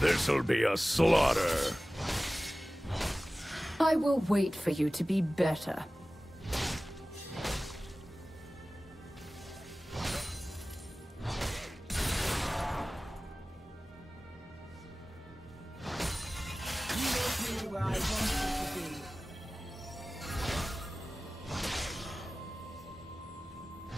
This'll be a slaughter. I will wait for you to be better.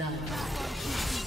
Blood.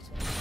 Standard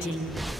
dominating.